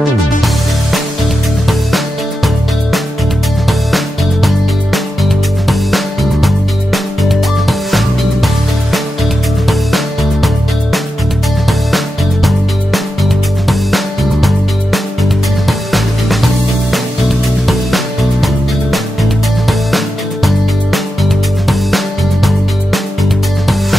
Boom.